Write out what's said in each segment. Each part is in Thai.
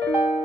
บ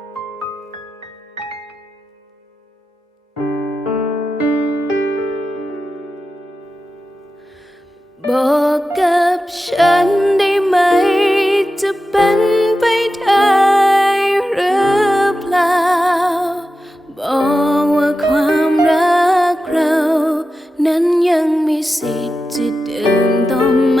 นั้นยังมีสิทธิ์จะเดินต่อไหม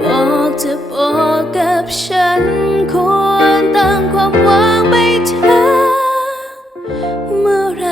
บอกจะบอกกับฉันควรตั้งความหวังไปเธอเมื่อไร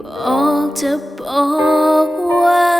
บอกจะบอกว่า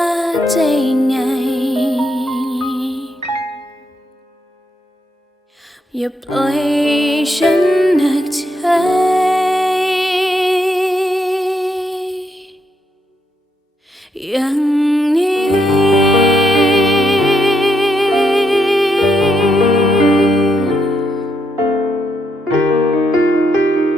ใจไง อย่าปล่อยฉันหนักใจ อย่างนี้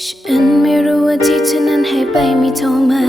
ฉันไม่รู้ว่าที่เธอนั้นหายไปไม่โทรมา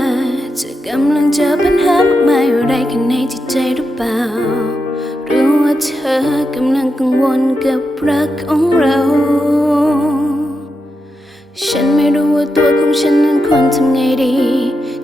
เธอกำลังเจอปัญหามากมายอะไรข้างในจิตใจหรือเปล่า รู้ว่าเธอกำลังกังวลกับรักของเรา ฉันไม่รู้ว่าตัวของฉันนั้นควรทำไงดี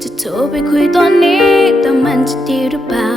จะโทรไปคุยตอนนี้ แต่มันจะดีหรือเปล่า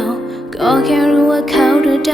ก็แค่รู้ว่าขาวหรือด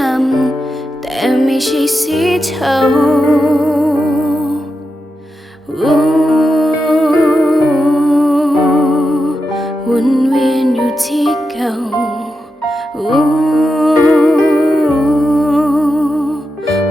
ำ แต่ไม่ใช่สีเทาวนเวียนอยู่ที่เก่า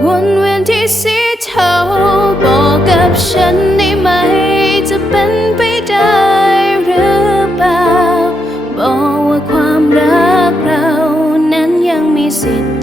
วนเวียนที่สี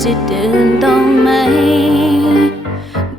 จะเดินต่อไหม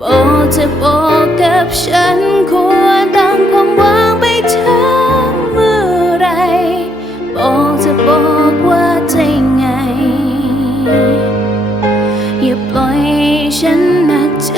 บอกจะบอกกับฉันควรตั้งความหวังไปถึงเมื่อไรบอกจะบอกว่าใจไง อย่าปล่อยฉันหนักใจ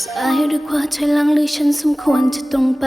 ซ้ายหรือขวาถอยหลังหรือฉันสมควรจะตรงไป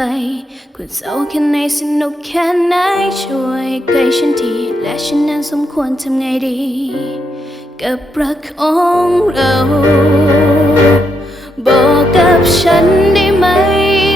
ควรเศร้าแค่ไหนสนุกแค่ไหนช่วยไกลฉันทีและฉันนั้นสมควรทำไงดี กับรักของเรา บอกกับฉันได้ไหม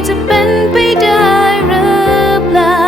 จะเป็นไปได้หรือเปล่า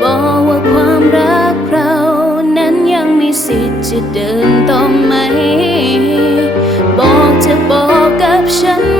บอกว่าความรักเรา นั้นยังมีสิทธิ์จะเดินต่อไหม บอกจะบอกกับฉัน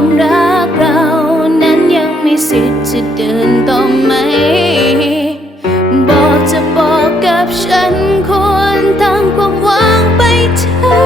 ความรักเรานั้นยังมีสิทธิ์จะเดินต่อไหม บอกจะบอกกับฉันควรตั้งความหวังไปเธอ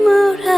เมื่อไร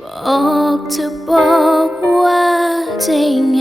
บอกจะบอกว่าใจไง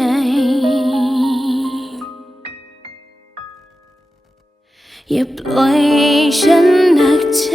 อย่าปล่อยฉันหนักใจ